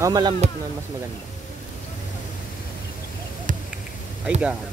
Oh, malambot na mas maganda. Ay, God.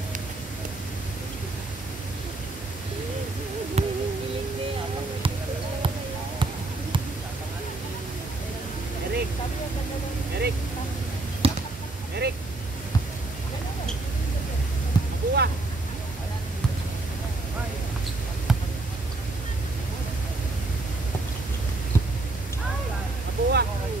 más.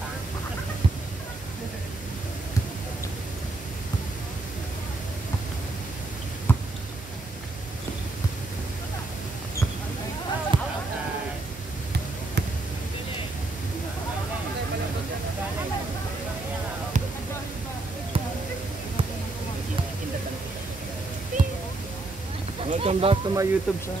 Welcome back to my YouTube channel.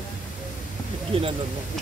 Ginanon mo.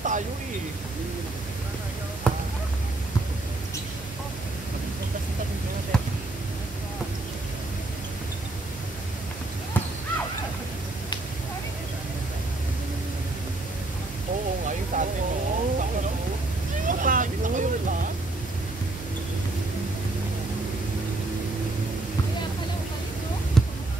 Ay, nagkapa na tayo eh. Oo nga, yung sa atin. Oo. Kapagod.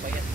Bayad.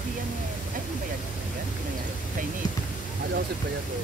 Hindi yan yan. Ay, ano ba yan? Yan? Ano yan? Chinese. Ano kasi pa yan to?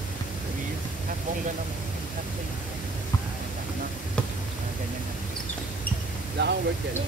Weird. Half Bongga naman. Half Chinese. Ano? Ah, ganyan na. Work yan.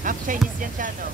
Half Chinese yan siya, no?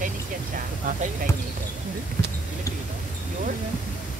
Chinese yan siya. Ah, Chinese? Chinese. Hindi. Filipino. Pure?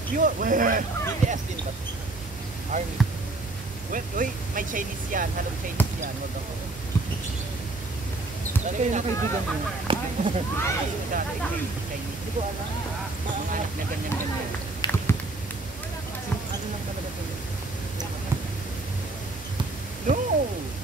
Pure? Weh! BTS din ba? Army. Wait, uy, may Chinese yan. Halong Chinese yan. Wag ako. Kayo na kaibigan mo. Dati, eh, Chinese. Hindi ko alam. Mga na ganyan-ganyan. No!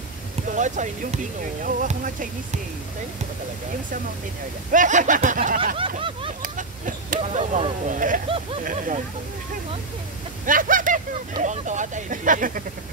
Ito nga Chinese. Yung finger niya. Oo, ako nga Chinese eh. Chinese ba talaga? Yung sa mountain area. Ang tawa tayo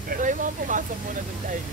Try mo ang pumasok muna dun sa ID.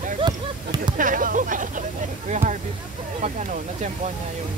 Kuya Harvey, pag ano, na-tempo niya yung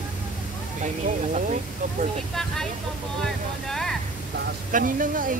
timing niya sa quick. So perfect. Kanina nga eh.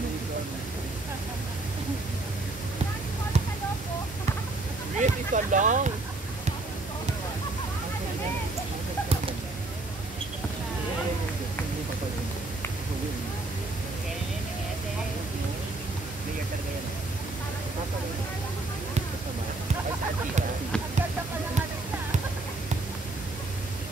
Wait, isa lang.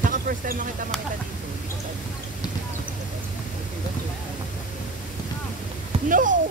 Saka first time makita makita dito. No!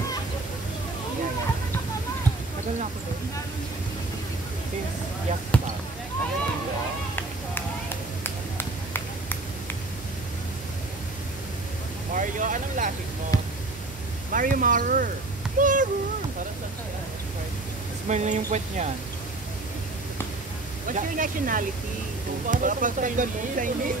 Tagal mo, Chinese.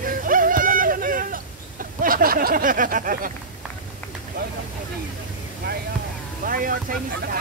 Mario, Chinese ka?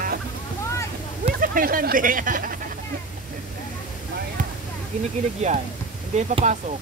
Hindi. Kinikilig yan. Hindi papasok.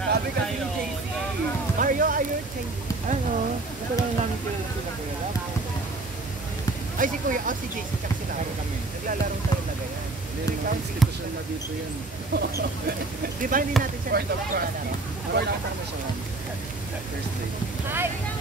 Sabi kasi ni JC. Mario, are you Chinese? Ano? Matagal na namin kilala sila kuya. Ay, si Kuya. Oh, si JC. Tsaka si. Naglalaro tayo na. Hindi, mga institusyon na dito yan. Di ba hindi natin siya naglalaro? Nakakita mo siya. Thursday.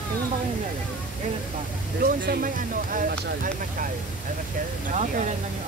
Kailan ba kayo nilalaro? Kailan pa? Doon sa may ano, Al Almasal. Almasal. Almasal. Ah, kailan lang yung?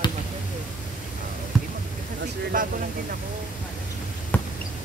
Hindi mo- Kasi bago lang lang din ako.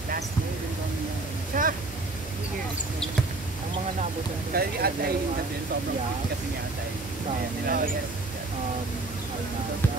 Last year din kami na. Years. Ang mga naabutan ko. Kaya ni kasi sobrang kasi ni. Sa Oh, yes. um, Alnaga,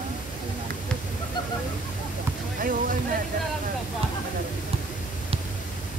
Alnaga, Ay, oo, ay na.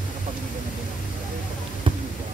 nakapagmigay na din ako sa Cuba.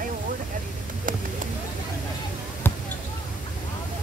Ay, oo, nakarinig ko yun.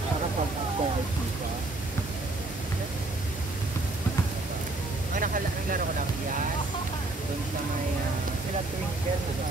Nakapag-call Cuba. Ang nakala, naglaro ko lang, yes. Doon sa may, ah, Sila Twinkle sa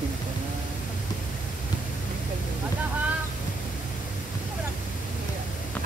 Pinto na. Twinkle yung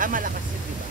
ah, malakas yun, di ba?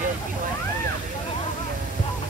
Yun, kinuha ni Kuya, ano yun, si, ah,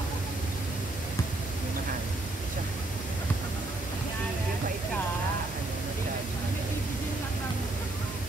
yung mahal. Siya. Si, yung pait ka, ano, masyado.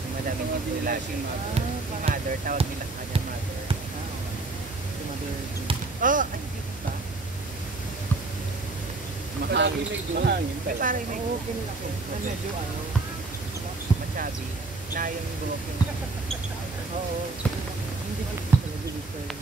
Yung madami dito nila, si si mother, tawag nila sa kanya mother. si Mother June. Oh, ay, hindi ko ba? Mahangin May pala. parang may kinlaki. Na medyo ano. machabi, na yung yung Oo. Hindi ko talaga dito yung.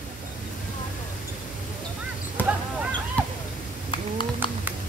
June.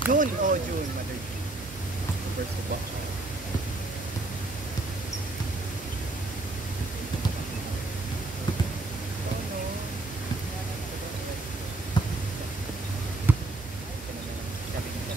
June, oh June, mother June. First ko ba? Sabi niya,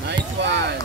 Nice one!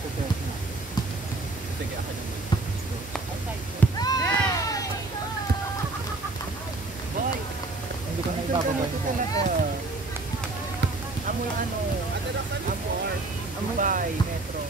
Success na. Sige, ako naman. Boy, Hindi ko na ito ibababa ito ito. talaga. Amoy ano, Amor, Dubai, Metro.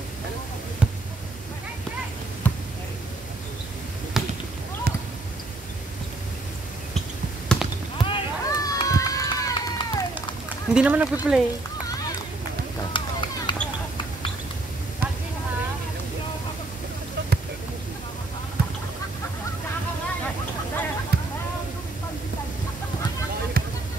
Hindi naman nagpe-play.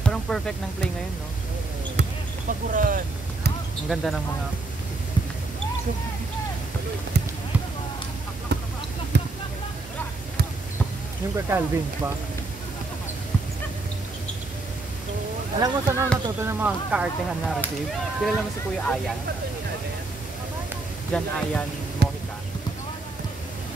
Parang perfect ng play ngayon, no? Paguran. Ang ganda ng mga... Yung kay Calvin pa. Alam mo saan ako natuto ng mga kaartehan na receive? Kilala mo si Kuya Ayan? Jan Ayan Mojica.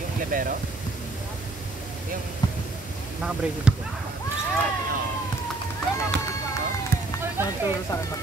Yung libero? Yung, Naka-braces ko. Nagturo sa akin mag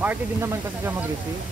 Maarte din naman kasi siya mag-receive.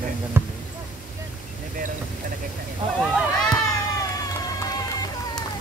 Ganun ganun din. libero talaga siya. Oo.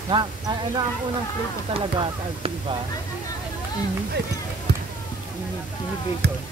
Na, ano ang unang play ko talaga sa Altiva? Inib. Inib. Inib bacon.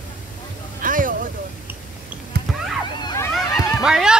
Ay, oo doon. Mario!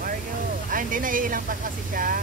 Mario. Ah, hindi na iilang pa kasi siya.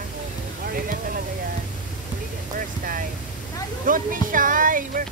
Ganyan talaga yan. First time. Don't be shy. We're...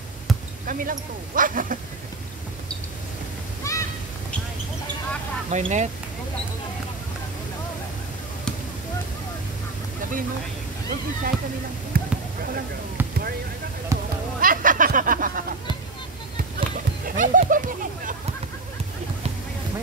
Kami lang to. May net. May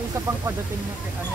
isa pang padating na kay ano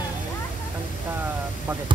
kanta baget.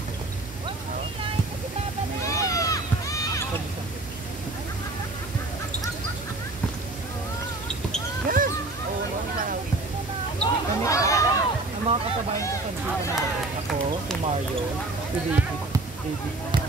Ang mga kasabayan ko sa Ako, si Mario, si David, David.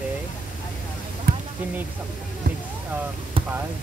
dati. Si Migs, Migs um, Paz.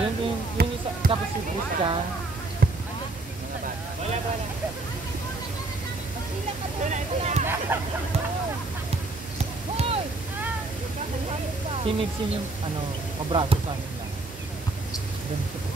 Yun, yun, yun isa, tapos si Christian. Wala, wala. Tinibsin yung ano, pabraso sa amin lang. Ganun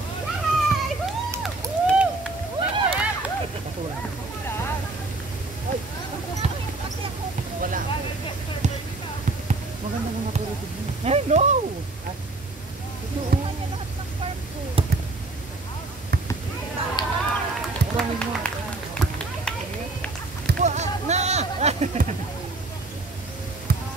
なあ。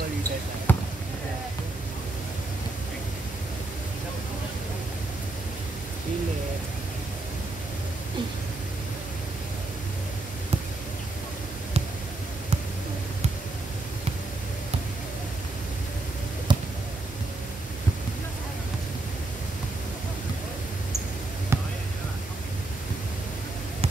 Ka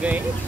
ganha.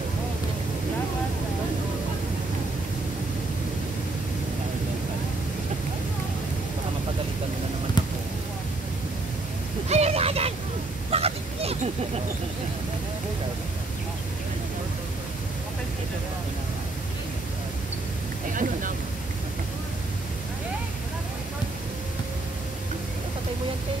Mo yan, Tay.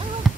Wala,